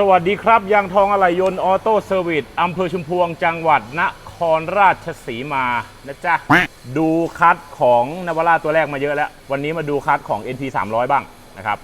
สวัสดีครับ ยางทองอะไหล่ยนต์ออโต้เซอร์วิสอำเภอชุมพวงจังหวัดนครราชสีมานะจ๊ะ ดูคัดของนวาร่าตัวแรกมาเยอะแล้ว วันนี้มาดูคัดของ NP 300 บ้างนะครับ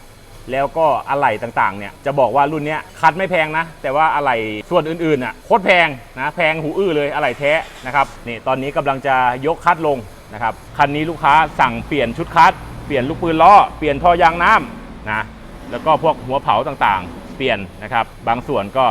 แล้วก็อะไหล่ต่างๆ เนี่ย จะบอกว่ารุ่นนี้คัดไม่แพงนะ แต่ว่าอะไหล่ส่วนอื่นๆน่ะโคตรแพงนะแพงหูอื้อเลยอะไหล่แท้นะครับนี่ตอนนี้กำลังจะยกคัดลงนะครับคันนี้ลูกค้าสั่งเปลี่ยนชุดคัดเปลี่ยนลูกปืนล้อเปลี่ยนท่อยางน้ำนะแล้วก็พวกหัวเผาต่างๆ เปลี่ยนนะครับ บางส่วนก็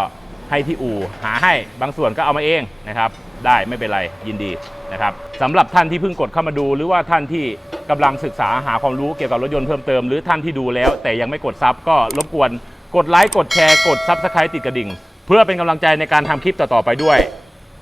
ให้ที่อู่หาให้บางส่วนก็เอามาเองนะครับ ได้ไม่เป็นไรยินดีนะครับสำหรับท่านที่เพิ่งกดเข้ามาดู หรือว่าท่านที่กำลังศึกษาหาความรู้เกี่ยวกับรถยนต์เพิ่มเติมหรือท่านที่ดูแล้ว แต่ยังไม่กดซับก็รบกวนกดไลค์กดแชร์กดซับสไครต์ติดกระดิ่ง เพื่อเป็นกำลังใจในการทำคลิปต่อๆไปด้วย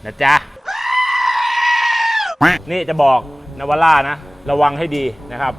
นะจ๊ะนี่จะบอกนวาร่านะ ระวังให้ดีนะครับ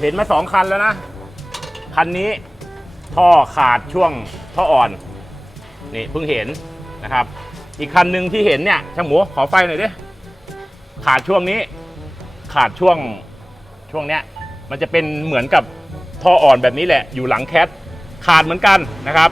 เห็นมาสองคันแล้วนะ คันนี้ ท่อขาดช่วงท่ออ่อน นี่เพิ่งเห็นนะครับ อีกคันหนึ่งที่เห็นเนี่ยช่างหมูขอไฟหน่อยดิขาดช่วงนี้ ขาดช่วงช่วงเนี้ย มันจะเป็นเหมือนกับท่ออ่อนแบบนี้แหละ อยู่หลังแคทขาดเหมือนกันนะครับ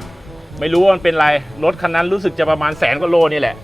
ไม่รู้ว่ามันเป็นไรรถคันนั้นรู้สึกจะประมาณแสนกว่าโลนี่แหละ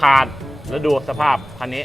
ขาดแล้วดูสภาพคันนี้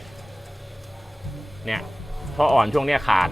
เนี่ยท่ออ่อนช่วงเนี้ยขาด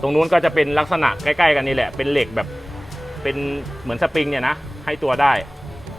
ตรงนู้นก็จะเป็นลักษณะใกล้ ๆ กันนี่แหละเป็นเหล็กแบบ เป็นเหมือนสปริงเนี่ยนะ ให้ตัวได้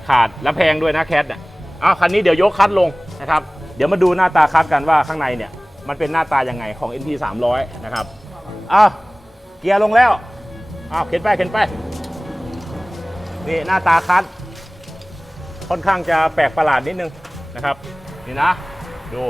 ขาดและแพงด้วยนะแคทเนี่ยอ้าวคันนี้เดี๋ยวยกคัดลงนะครับ เดี๋ยวมาดูหน้าตาคัดกันว่าข้างในเนี่ย มันเป็นหน้าตายังไงของ NP 300นะครับอ้าวเกียร์ลงแล้วอ้าวเข็นไปเข็นไปนี่หน้าตาคัดค่อนข้างจะแปลกประหลาดนิดนึงนะครับ นี่นะ ดู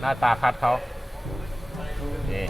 หน้าตาคัดเขานี่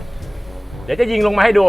เดี๋ยวจะยิงลงมาให้ดู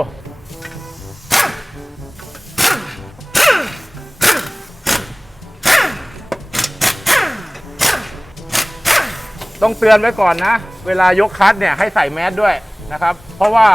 ต้องเตือนไว้ก่อนนะ เวลายกคัดเนี่ยให้ใส่แมสด้วยนะครับ เพราะว่า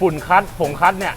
ฝุ่นคัดผงคัดเนี่ย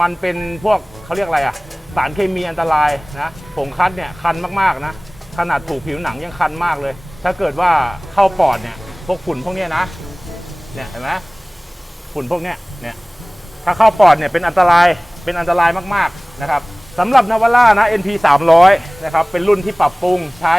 มันเป็นพวกเขาเรียกอะไรอะสารเคมีอันตรายนะผงคัดเนี่ยคันมากๆนะขนาดถูกผิวหนังยังคันมากเลย ถ้าเกิดว่าเข้าปอดเนี่ยพวกฝุ่นพวกเนี้ยนะเนี่ยเห็นไหมฝุ่นพวกเนี้ยเนี่ยถ้าเข้าปอดเนี่ยเป็นอันตรายเป็นอันตรายมากๆนะครับ สำหรับนาวาร่านะ NP 300นะครับเป็นรุ่นที่ปรับปรุงใช้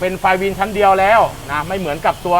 เป็นไฟวินชั้นเดียวแล้วนะไม่เหมือนกับตัว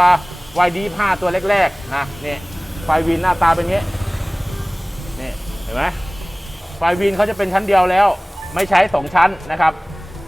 YD 5ตัวแรกๆนะนี่ไฟวินหน้าตาเป็นงี้นี่เห็นไหมไฟวินเขาจะเป็นชั้นเดียวแล้ว ไม่ใช้ 2 ชั้นนะครับ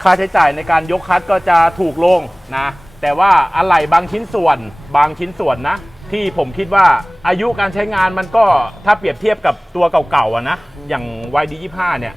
ค่าใช้จ่ายในการยกคัดก็จะถูกลงนะแต่ว่าอะไหล่บางชิ้นส่วนบางชิ้นส่วนนะ ที่ผมคิดว่าอายุการใช้งานมันก็ถ้าเปรียบเทียบกับตัวเก่าๆนะอย่าง YD 25เนี่ย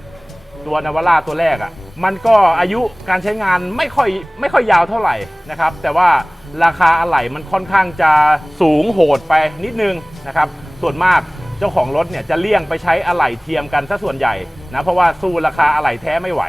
ตัวนาวาร่าตัวแรกอะ่ะมันก็อายุการใช้งานไม่ค่อยไม่ค่อยยาวเท่าไหร่นะครับ แต่ว่าราคาอะไหล่มันค่อนข้างจะสูงโหดไปนิดนึงนะครับ ส่วนมากเจ้าของรถเนี่ยจะเลี่ยงไปใช้อะไหล่เทียมกันซะส่วนใหญ่นะเพราะว่าสู้ราคาอะไหล่แท้ไม่ไหว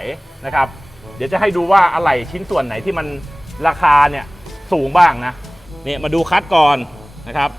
นะครับ เดี๋ยวจะให้ดูว่าอะไหล่ชิ้นส่วนไหนที่มันราคาเนี่ยสูงบ้างนะเนี่ยมาดูคัดก่อนนะครับ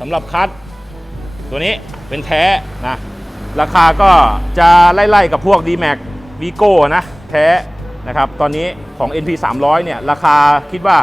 สำหรับคัดตัวนี้เป็นแท้นะ ราคาก็จะไล่ๆกับพวก d m a x v i g o นะ แท้นะครับ ตอนนี้ของ NP 300เนี่ย ราคาคิดว่า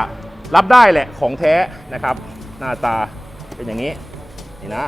รับได้แหละของแท้นะครับ หน้าตาเป็นอย่างนี้ นี่นะ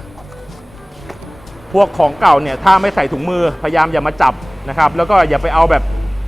พวกของเก่าเนี่ย ถ้าไม่ใส่ถุงมือพยายามอย่ามาจับนะครับ แล้วก็อย่าไปเอาแบบ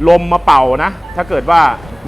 ลมมาเป่านะ ถ้าเกิดว่า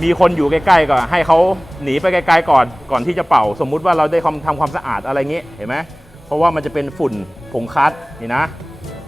มีคนอยู่ใกล้ๆก็ให้เขาหนีไปไกลๆก่อน ก่อนที่จะเป่า สมมุติว่าเราได้ทำทำความสะอาดอะไรเงี้ยเห็นไหมเพราะว่ามันจะเป็นฝุ่นผงคัดนี่นะ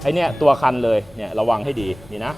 ไอเนี่ยตัวคันเลยเนี่ยระวังให้ดีนี่นะ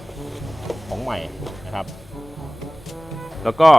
ของใหม่นะครับ แล้วก็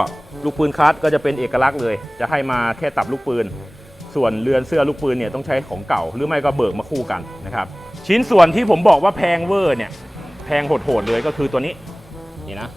ลูกปืนคัสก็จะเป็นเอกลักษณ์เลย จะให้มาแค่ตับลูกปืน ส่วนเรือนเสื้อลูกปืนเนี่ยต้องใช้ของเก่า หรือไม่ก็เบิกมาคู่กันนะครับ ชิ้นส่วนที่ผมบอกว่าแพงเวอร์เนี่ยแพงโหดๆเลยก็คือตัวนี้นี่นะ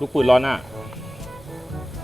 ลูกปืนล้อหน้า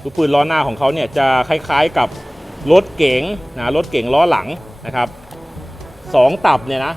ลูกปืนล้อหน้าของเขาเนี่ยจะคล้ายๆกับรถเก๋งนะรถเก๋งล้อหลังนะครับสองตับเนี่ยนะ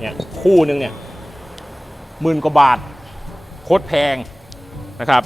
เนี่ยคู่หนึ่งเนี่ยหมื่นกว่าบาทโคตรแพงนะครับ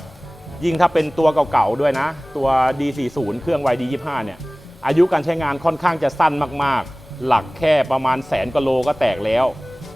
ยิ่งถ้าเป็นตัวเก่าๆด้วยนะ ตัว D40 เครื่อง YD25 เนี่ยอายุการใช้งานค่อนข้างจะสั้นมากๆ หลักแค่ประมาณแสนกว่าโลก็แตกแล้ว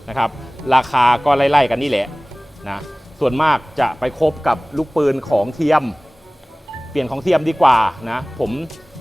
นะครับ ราคาก็ไล่ๆกันนี่แหละนะส่วนมากจะไปคบกับลูกปืนของเทียม เปลี่ยนของเทียมดีกว่านะผม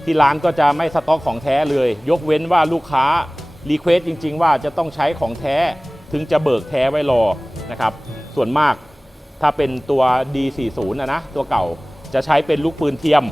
ที่ร้านก็จะไม่สต็อกของแท้เลย ยกเว้นว่าลูกค้า รีเควสจริง ๆ ว่าจะต้องใช้ของแท้ถึงจะเบิกแท้ไว้รอนะครับ ส่วนมากถ้าเป็นตัว D40 นะนะตัวเก่าจะใช้เป็นลูกปืนเทียม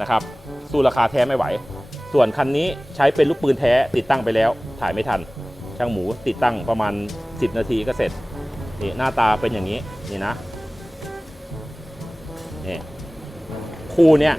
นะครับสู้ราคาแท้ไม่ไหว ส่วนคันนี้ใช้เป็นลูกปืนแท้ติดตั้งไปแล้ว ถ่ายไม่ทัน ช่างหมูติดตั้งประมาณ 10 นาทีก็เสร็จนี่หน้าตาเป็นอย่างนี้นี่นะนี่คู่เนี่ย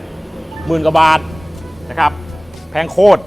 หมื่นกว่าบาทนะครับ แพงโคตร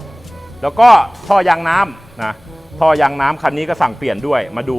แล้วก็ท่อยางน้ำนะท่อยางน้ำคันนี้ก็สั่งเปลี่ยนด้วยมาดู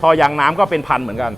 ท่อยางน้ำก็เป็นพันเหมือนกัน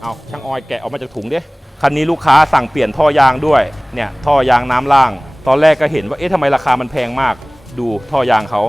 เอาช่างออยแกะออกมาจากถุงดิคันนี้ลูกค้าสั่งเปลี่ยนท่อยางด้วยเนี่ยท่อยางน้ำล่าง ตอนแรกก็เห็นว่าเอ๊ะทำไมราคามันแพงมาก ดูท่อยางเขา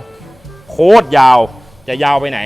โคตรยาวจะยาวไปไหน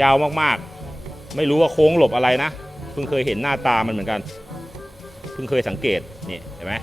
ยาวมากๆ ไม่รู้ว่าโค้งหลบอะไรนะเพิ่งเคยเห็นหน้าตามันเหมือนกันเพิ่งเคยสังเกตนี่เห็นไหม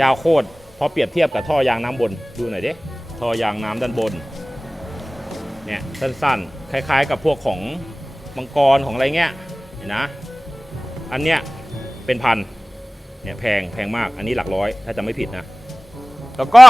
ยาวโคตรพอเปรียบเทียบกับท่อยางน้ำบนดูหน่อยดิ ท่อยางน้ำด้านบนเนี่ยสั้นๆ คล้ายๆ กับพวกของมังกรของอะไรเงี้ยเห็นนะ อันเนี้ยเป็นพันเนี่ยแพงแพงมากอันนี้หลักร้อย ถ้าจะไม่ผิดนะ แล้วก็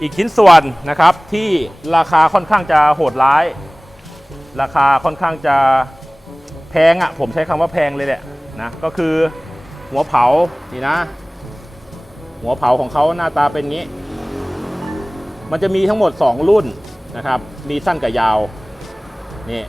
อีกชิ้นส่วนนะครับที่ราคาค่อนข้างจะโหดร้าย ราคาค่อนข้างจะแพงอะ่ะผมใช้คำว่าแพงเลยแหละนะก็คือหัวเผานี่นะ หัวเผาของเขาหน้าตาเป็นงี้ มันจะมีทั้งหมด 2 รุ่นนะครับ มีสั้นกับยาว นี่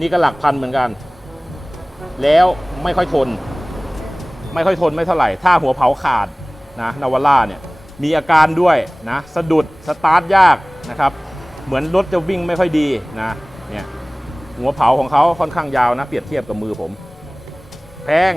นี่ก็หลักพันเหมือนกัน แล้วไม่ค่อยทน ไม่ค่อยทนไม่เท่าไหร่ ถ้าหัวเผาขาดนะนาวาร่าเนี่ยมีอาการด้วยนะสะดุดสตาร์ทยากนะครับ เหมือนรถจะวิ่งไม่ค่อยดีนะเนี่ยหัวเผาของเขาค่อนข้างยาวนะ เปรียบเทียบกับมือผม แพง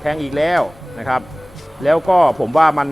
แพงอีกแล้วนะครับ แล้วก็ผมว่ามัน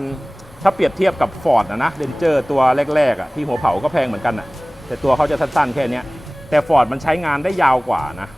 ถ้าเปรียบเทียบกับ Ford นะนะเรนเจอร์ตัวแรกๆอะที่หัวเผาก็แพงเหมือนกันอะแต่ตัวเขาจะสั้นๆแค่เนี้ยแต่ Ford มันใช้งานได้ยาวกว่านะ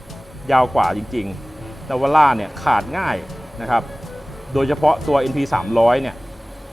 ยาวกว่าจริงๆแต่วาล่าเนี่ยขาดง่ายนะครับโดยเฉพาะตัว NP 300เนี่ย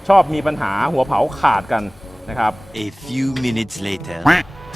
ชอบมีปัญหาหัวเผาขาดกันนะครับ A few minutes later.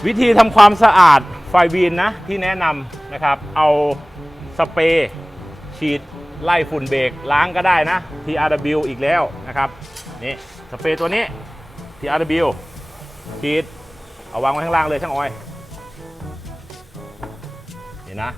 วิธีทำความสะอาดไฟวีนนะที่แนะนำนะครับ เอาสเปรย์ฉีดไล่ฝุ่นเบรกล้างก็ได้นะ TRW อีกแล้วนะครับนี่ สเปรย์ตัวนี้ TRW ฉีดเอาวางไว้ข้างล่างเลยช่างออยนี่นะ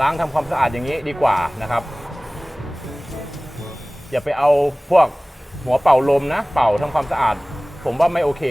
ล้างทำความสะอาดอย่างนี้ดีกว่านะครับ อย่าไปเอาพวกหัวเป่าลมนะ เป่าทำความสะอาด ผมว่าไม่โอเค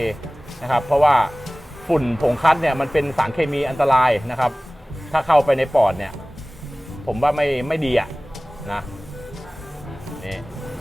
นะครับ เพราะว่าฝุ่นผงคัดเนี่ยมันเป็นสารเคมีอันตรายนะครับ ถ้าเข้าไปในปอดเนี่ย ผมว่าไม่ไม่ดีอะนะ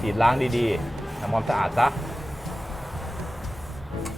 ฉีดล้างดีๆทำความสะอาดซะ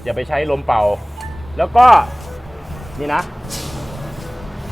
อย่าไปใช้ลมเป่า แล้วก็นี่นะ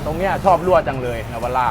ตรงเนี้ยชอบรั่วจังเลยนาวาร่า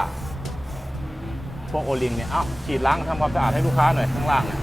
พวกโอลิงเนี่ย เอ้าฉีดล้างทำความสะอาดให้ลูกค้าหน่อยข้างล่างเนี่ย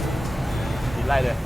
ฉีดไล่เลย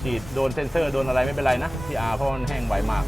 ฉีดโดนเซนเซอร์โดนอะไรไม่เป็นไรนะที่อาเพราะมันแห้งไวมาก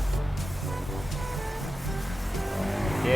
โอเค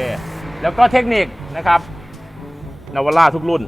แล้วก็เทคนิคนะครับนาวาร่าทุกรุ่น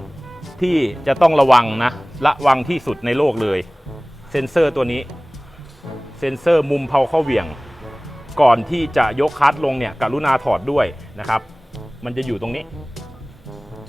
ที่จะต้องระวังนะ ระวังที่สุดในโลกเลย เซนเซอร์ตัวนี้ เซนเซอร์มุมเผาเข้าเหวี่ยง ก่อนที่จะยกคัสลงเนี่ยกรุณาถอดด้วยนะครับ มันจะอยู่ตรงนี้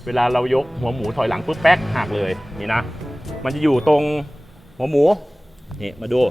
เวลาเรายกหัวหมูถอยหลังปุ๊บแป๊กหักเลยนี่นะ มันจะอยู่ตรงหัวหมูนี่มาดู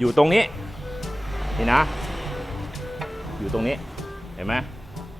อยู่ตรงนี้นี่นะ อยู่ตรงนี้เห็นไหม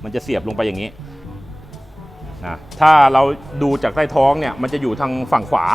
มันจะเสียบลงไปอย่างนี้ นะถ้าเราดูจากใต้ท้องเนี่ยมันจะอยู่ทางฝั่งขวา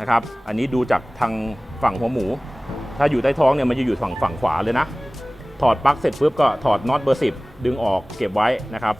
นะครับ อันนี้ดูจากทางฝั่งหัวหมู ถ้าอยู่ใต้ท้องเนี่ยมันจะอยู่ฝั่งฝั่งขวาเลยนะ ถอดปลั๊กเสร็จปุ๊บก็ถอดน็อตเบอร์10ดึงออกเก็บไว้นะครับ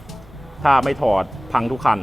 ถ้าไม่ถอดพังทุกคัน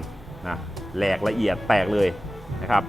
นะแหลกละเอียดแตกเลยนะครับ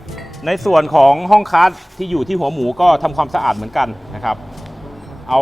ในส่วนของห้องคัสที่อยู่ที่หัวหมูก็ทำความสะอาดเหมือนกันนะครับ เอา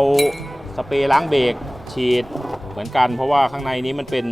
สเปรย์ล้างเบรกฉีดเหมือนกัน เพราะว่าข้างในนี้มันเป็น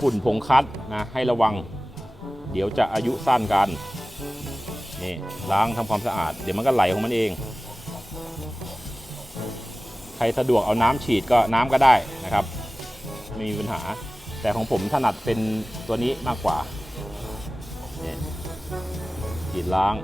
ฝุ่นผงคัสนะให้ระวัง เดี๋ยวจะอายุสั้นกันนี่ล้างทำความสะอาด เดี๋ยวมันก็ไหลของมันเอง ใครสะดวกเอาน้ำฉีดก็น้ำก็ได้นะครับ ไม่มีปัญหา แต่ของผมถนัดเป็นตัวนี้มากกว่านี่ฉีดล้าง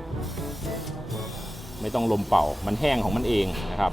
ไม่ต้องลมเป่ามันแห้งของมันเองนะครับ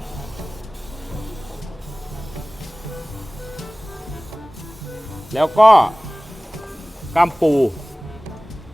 แล้วก็กามปู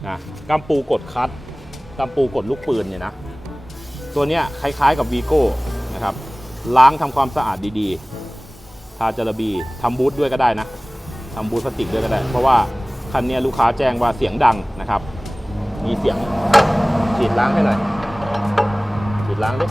นะกามปูกดคัดกามปูกดลูกปืนเนี่ยนะ ตัวเนี้ยคล้ายๆกับวีโก้นะครับ ล้างทำความสะอาดดีๆ ทาจาระบีทำบูทด้วยก็ได้นะทำบูทพลาสติกด้วยก็ได้ เพราะว่าคันนี้ลูกค้าแจ้งว่าเสียงดังนะครับ มีเสียงฉีดล้างให้หน่อยฉีดล้างดิ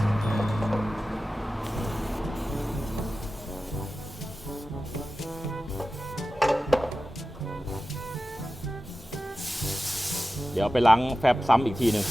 ดี๋ยวไปล้างแฟบซ้ำอีกทีหนึ่ง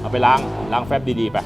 เอาไปล้างล้างแฟบดีๆไป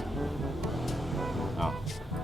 อ้า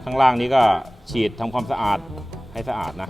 ข้างล่างนี้ก็ฉีดทำความสะอาดให้สะอาดนะ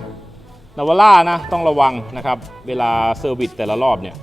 นาวาร่านะต้องระวังนะครับ เวลาเซอร์วิสแต่ละรอบเนี่ย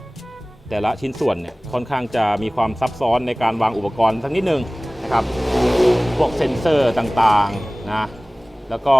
แต่ละชิ้นส่วนเนี่ยค่อนข้างจะมีความซับซ้อนในการวางอุปกรณ์สักนิดนึงนะครับ พวกเซ็นเซอร์ต่างๆนะแล้วก็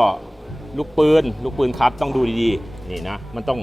ลูกปืนลูกปืนคัดต้องดูดีๆนี่นะมันต้อง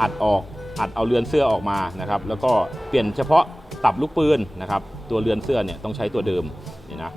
อัดออกอัดเอาเรือนเสื้อออกมานะครับ แล้วก็เปลี่ยนเฉพาะ ตับลูกปืนนะครับ ตัวเรือนเสื้อเนี่ยต้องใช้ตัวเดิมนี่นะ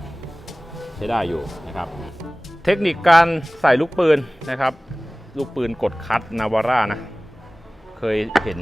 ใช้ได้อยู่นะครับ เทคนิคการใส่ลูกปืนนะครับ ลูกปืนกดคัดนาวาร่านะ เคยเห็น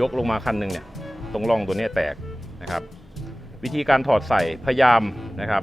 ยกลงมาคันหนึ่งเนี่ยตรงร่องตัวนี้แตกนะครับ วิธีการถอดใส่พยายามนะครับ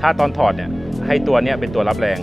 ถ้าตอนถอดเนี่ยให้ตัวเนี้ยเป็นตัวรับแรง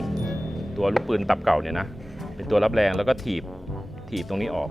ตัวลูกปืนตับเก่าเนี่ยนะเป็นตัวรับแรงแล้วก็ถีบถีบตรงนี้ออก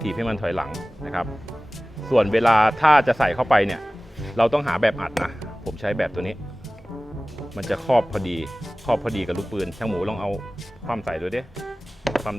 ถีบให้มันถอยหลังนะครับ ส่วนเวลาถ้าจะใส่เข้าไปเนี่ย เราต้องหาแบบอัดนะ ผมใช้แบบตัวนี้ มันจะครอบพอดีครอบพอดีกับลูกปืนช่างหมูลองเอาความใส่ดูดิความ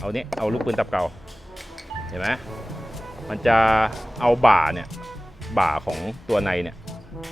เอานี้เอาลูกปืนตับเก่าเห็นไหมมันจะเอาบ่าเนี่ยบ่าของตัวในเนี่ย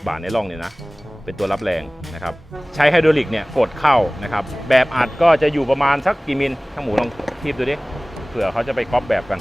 บ่าในร่องเนี่ยนะเป็นตัวรับแรงนะครับ ใช้ไฮดรอลิกเนี่ยกดเข้านะครับ แบบอัดก็จะอยู่ประมาณสักกี่มิลทั้งหมูลองทีบดูดิเผื่อเขาจะไปก๊อปแบบกัน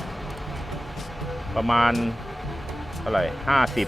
ประมาณเท่าไหร่ห้าสิบ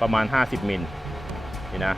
ประมาณ 50 มิลนี่นะ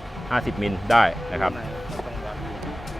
50 มิลได้นะครับ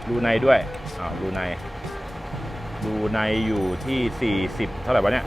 รูในด้วยอ้าวรูใน รูในอยู่ที่ 40 เท่าไหร่วะเนี่ย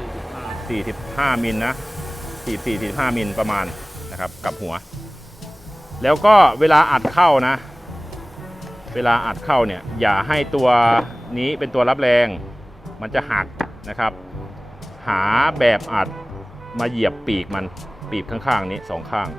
45 มิลนะ 44 45 มิลประมาณนะครับกับหัว แล้วก็เวลาอัดเข้านะ เวลาอัดเข้าเนี่ย อย่าให้ตัวนี้เป็นตัวรับแรง มันจะหักนะครับ หาแบบอัดมาเหยียบปีกมันปีกข้างๆนี้สองข้าง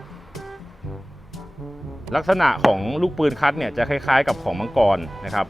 ลักษณะของลูกปืนคัดเนี่ยจะคล้ายๆ กับของมังกรนะครับ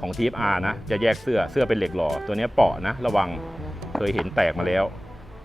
ของทีฟอาร์นะ จะแยกเสื้อเสื้อเป็นเหล็กหล่อตัวนี้เปาะนะ ระวังเคยเห็นแตกมาแล้ว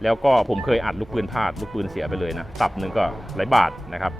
แล้วก็ผมเคยอัดลูกปืนพลาดลูกปืนเสียไปเลยนะตับหนึ่งก็หลายบาทนะครับ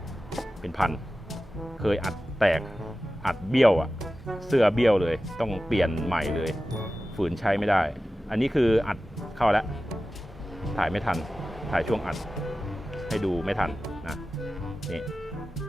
เป็นพันเคยอัดแตกอัดเบี้ยวอะเสื้อเบี้ยวเลย ต้องเปลี่ยนใหม่เลย ฝืนใช้ไม่ได้ อันนี้คืออัด เข้าแล้ว ถ่ายไม่ทัน ถ่ายช่วงอัด ให้ดูไม่ทันนะนี่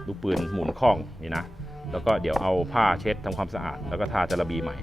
ลูกปืนหมุนคล่องนี่นะ แล้วก็เดี๋ยวเอาผ้าเช็ดทำความสะอาด แล้วก็ทาจาระบีใหม่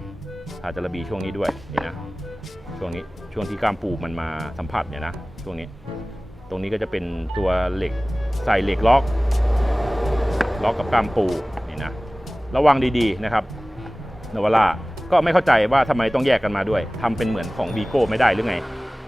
ทาจาระบีช่วงนี้ด้วยนี่นะ ช่วงนี้ช่วงที่กล้ามปูมันมาสัมผัสเนี่ยนะช่วงนี้ ตรงนี้ก็จะเป็นตัวเหล็กใส่เหล็กล็อก ล็อกกับกล้ามปูนี่นะ ระวังดีๆนะครับนวล่าก็ไม่เข้าใจว่าทำไมต้องแยกกันมาด้วยทำเป็นเหมือนของวีโก้ไม่ได้หรือไง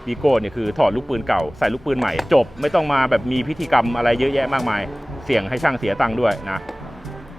วีโก้เนี่ยคือถอดลูกปืนเก่าใส่ลูกปืนใหม่จบ ไม่ต้องมาแบบมีพิธีกรรมอะไรเยอะแยะมากมาย เสี่ยงให้ช่างเสียตังค์ด้วยนะ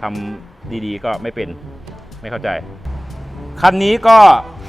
ทำดีๆก็ไม่เป็นไม่เข้าใจ คันนี้ก็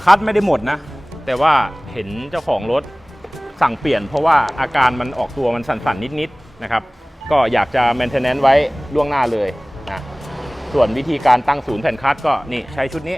คัดไม่ได้หมดนะ แต่ว่าเห็นเจ้าของรถสั่งเปลี่ยน เพราะว่าอาการมันออกตัวมันสั่นๆนิดๆนะครับก็อยากจะ maintenance ไว้ล่วงหน้าเลยนะส่วนวิธีการตั้งศูนย์แผ่นคัดก็นี่ใช้ชุดนี้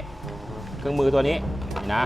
เครื่องมือตัวนี้นะ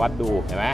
วัดดูเห็นไหม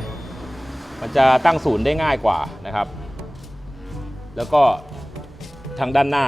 มันจะตั้งศูนย์ได้ง่ายกว่านะครับ แล้วก็ทางด้านหน้า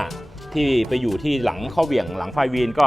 ที่ไปอยู่ที่หลังเข้าเหวี่ยงหลังไฟวีนก็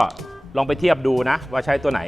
ลองไปเทียบดูนะ ว่าใช้ตัวไหน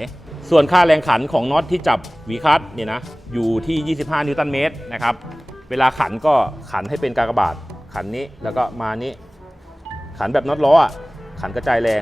ส่วนค่าแรงขันของน็อตที่จับวีคัตเนี่ยนะอยู่ที่ 25 นิวตันเมตรนะครับ เวลาขันก็ขันให้เป็นกากบาท ขันนี้แล้วก็มานี้ ขันแบบน็อตล้ออะขันกระจายแรง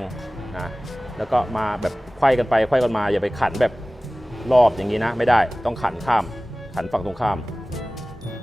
นะแล้วก็มาแบบไขว้กันไปไขว้กันมาอย่าไปขันแบบรอบอย่างนี้นะ ไม่ได้ต้องขันข้ามขันฝั่งตรงข้าม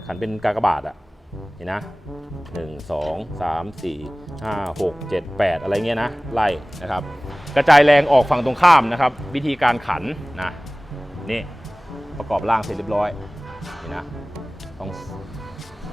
ขันเป็นกากบาทอะเห็นนะหนึ่งสองสามสี่ห้าหกเจ็ดแปดอะไรเงี้ยนะไล่นะครับ กระจายแรงออกฝั่งตรงข้ามนะครับ วิธีการขันนะนี่ประกอบร่างเสร็จเรียบร้อยนี่นะต้อง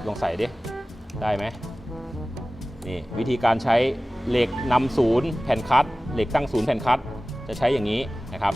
ลองใส่ดิได้ไหมนี่วิธีการใช้เหล็กนำศูนย์แผ่นคัดเหล็กตั้งศูนย์แผ่นคัดจะใช้อย่างนี้นะครับ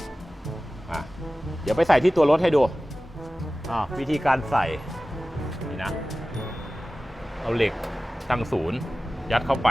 อะเดี๋ยวไปใส่ที่ตัวรถให้ดูอ่าวิธีการใส่ เอาเหล็กตั้งศูนย์ยัดเข้าไป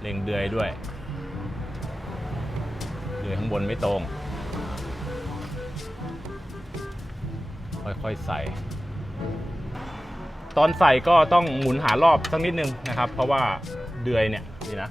เล็งเดือยด้วย เดือยข้างบนไม่ตรง ค่อยๆใส่ ตอนใส่ก็ต้องหมุนหารอบสักนิดนึงนะครับ เพราะว่าเดือยเนี่ยนี่นะ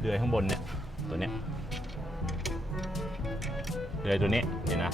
เดือยข้างบนเนี่ยตัวเนี้ย เดือยตัวนี้นี่นะ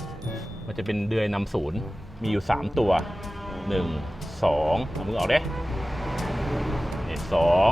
มันจะเป็นเดือยนำศูนย์มีอยู่ 3 ตัว 1 2เอามือออกเด้นี่สอง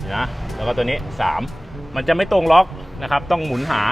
นี่นะแล้วก็ตัวนี้ 3 มันจะไม่ตรงล็อกนะครับ ต้องหมุนหา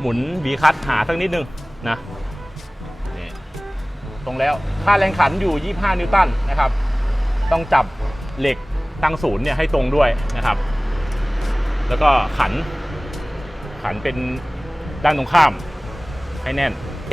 หมุนวีคัตหาสักนิดนึงนะนี่ตรงแล้วค่าแรงขันอยู่ 25 นิวตันนะครับ ต้องจับเหล็กตั้งศูนย์เนี่ยให้ตรงด้วยนะครับ แล้วก็ขันขันเป็น ด้านตรงข้าม ให้แน่น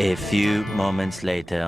A few moments later.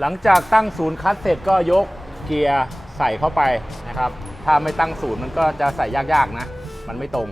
หลังจากตั้งศูนย์คัดเสร็จก็ยกเกียร์ใส่เข้าไปนะครับ ถ้าไม่ตั้งศูนย์มันก็จะใส่ยากๆนะ มันไม่ตรง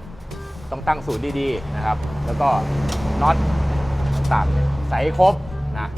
ต้องตั้งศูนย์ดีๆนะครับ แล้วก็น็อตต่างๆเนี่ยใส่ให้ครบนะ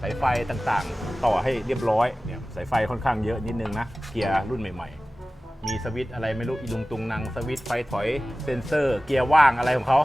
สายไฟต่างๆ ต่อให้เรียบร้อยเนี่ยสายไฟค่อนข้างเยอะนิดนึงนะ เกียร์รุ่นใหม่ๆ มีสวิตช์อะไรไม่รู้อีลุงตุงนางสวิตช์ไฟถอยเซนเซอร์ เกียร์ว่างอะไรของเขา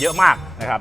เยอะมากนะครับ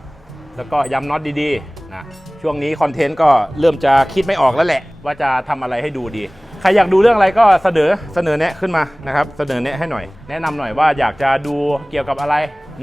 แล้วก็ย้ำน็อตดีๆนะช่วงนี้คอนเทนต์ก็เริ่มจะคิดไม่ออกแล้วแหละ ว่าจะทำอะไรให้ดูดี ใครอยากดูเรื่องอะไรก็เสนอเสนอแนะขึ้นมานะครับ เสนอแนะให้หน่อย แนะนำหน่อยว่าอยากจะดูเกี่ยวกับอะไร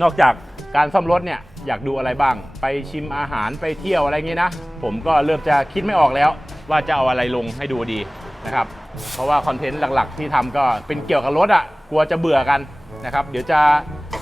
นอกจากการซ่อมรถเนี่ยอยากดูอะไรบ้าง ไปชิมอาหารไปเที่ยวอะไรเงี้ยนะผมก็เริ่มจะคิดไม่ออกแล้ว ว่าจะเอาอะไรลงให้ดูดีนะครับเพราะว่าคอนเทนต์หลักๆ ที่ทำก็เป็นเกี่ยวกับรถอะ่ะกลัวจะเบื่อกันนะครับ เดี๋ยวจะ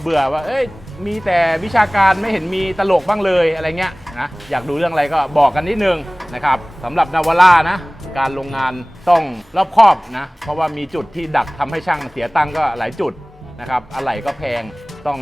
เบื่อว่าเอ้ย มีแต่วิชาการไม่เห็นมีตลกบ้างเลยอะไรเงี้ยนะอยากดูเรื่องอะไรก็บอกกันนิดนึงนะครับสำหรับนาวาร่านะการลงงานต้องรอบคอบนะ เพราะว่ามีจุดที่ดักทำให้ช่างเสียตังค์ก็หลายจุดนะครับอะไหล่ก็แพงต้อง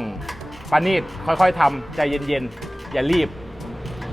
ปานีตค่อยๆทำใจเย็นๆ อย่ารีบ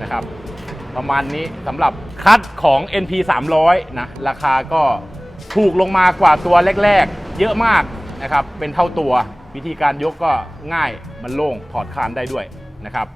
นะครับ ประมาณนี้สำหรับคัดของ NP 300นะราคาก็ถูกลงมากว่าตัวแรก ๆ เยอะมากนะครับ เป็นเท่าตัว วิธีการยกก็ง่ายมันโล่งถอดคานได้ด้วยนะครับ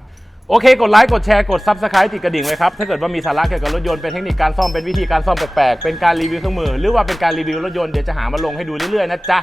โอเค กดไลค์ กดแชร์ กด Subscribe ติดกระดิ่งไว้ครับ ถ้าเกิดว่ามีสาระเกี่ยวกับรถยนต์ เป็นเทคนิคการซ่อม เป็นวิธีการซ่อมแปลกๆ เป็นการรีวิวเครื่องมือ หรือว่าเป็นการรีวิวรถยนต์ เดี๋ยวจะหามาลงให้ดูเรื่อยๆ นะจ๊ะ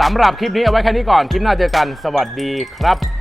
สำหรับคลิปนี้เอาไว้แค่นี้ก่อน คลิปหน้าเจอกัน สวัสดีครับ